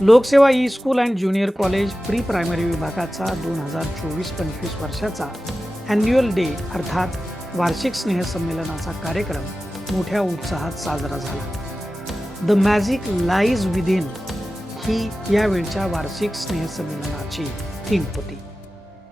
Lokseva E school and junior college pre primary विभागाचा दोन हजार चोवीस पंचवीस वर्षाचा ॲन्युअल डे अर्थात वार्षिक स्नेहसंमेलनाचा कार्यक्रम मोठ्या उत्साहात साजरा झाला. द मॅजिक लाईज विदिन ही यावेळच्या वार्षिक स्नेहसंमेलनाची थीम होती.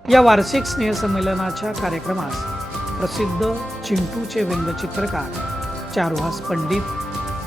या वार्षिक स्नेहसंमेलनाच्या कार्यक्रमास प्रसिद्ध चिंटूचे व्यंगचित्रकार चारुहास पंडित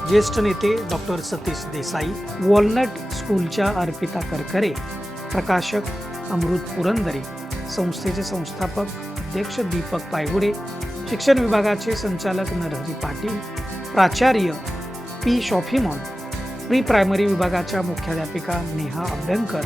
ज्येष्ठ नेते डॉक्टर सतीश देसाई वॉलनट स्कूलच्या अर्पिता करकरे प्रकाशक अमृत पुरंदरे संस्थेचे संस्थापक अध्यक्ष दीपक पायगुडे शिक्षण विभागाचे संचालक नरहरी पाटील प्राचार्य पी शॉफिमॉन प्री प्रायमरी विभागाच्या मुख्याध्यापिका नेहा अभ्यंकर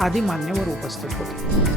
आदी मान्यवर उपस्थित होते.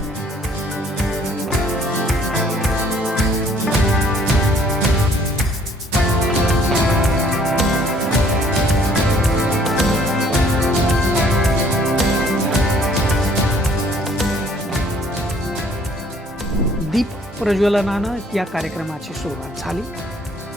दीप प्रज्वलनानं या कार्यक्रमाची सुरुवात झाली.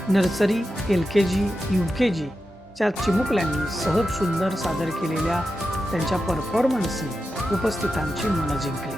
Nursery L K G U K जीच्या चिमुकल्यांनी सहज सुंदर सादर केलेल्या त्यांच्या परफॉर्मन्सने उपस्थितांची मनं जिंकली.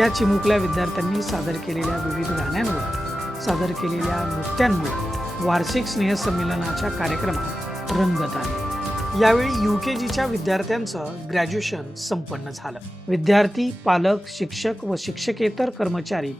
या चिमुकल्या विद्यार्थ्यांनी सादर केलेल्या विविध गाण्यांवर सादर केलेल्या नृत्यांमुळे वार्षिक स्नेहसंमेलनाच्या कार्यक्रमात रंगत आली. यावेळी यू के जीच्या विद्यार्थ्यांचं ग्रॅज्युएशन संपन्न झालं. विद्यार्थी पालक शिक्षक व शिक्षकेतर कर्मचारी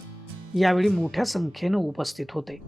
यावेळी मोठ्या संख्येनं उपस्थित होते.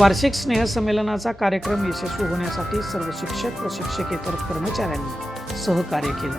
वार्षिक स्नेहसंमेलनाचा कार्यक्रम यशस्वी होण्यासाठी सर्व शिक्षक व शिक्षकेतर कर्मचाऱ्यांनी सहकार्य केलं.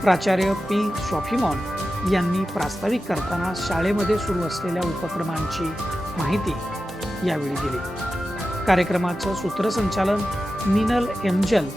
प्राचार्य पी. शॉफिमॉन यांनी प्रास्ताविक करताना शाळेमध्ये सुरू असलेल्या उपक्रमांची माहिती यावेळी दिली. कार्यक्रमाचं सूत्रसंचालन निनल एमजल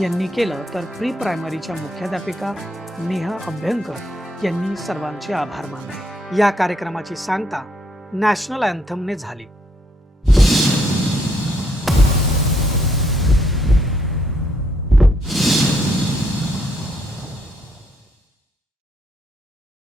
यांनी केलं तर प्री प्रायमरीच्या मुख्याध्यापिका नेहा अभ्यंकर यांनी सर्वांचे आभार मानले. या कार्यक्रमाची सांगता नॅशनल अँथमने झाली.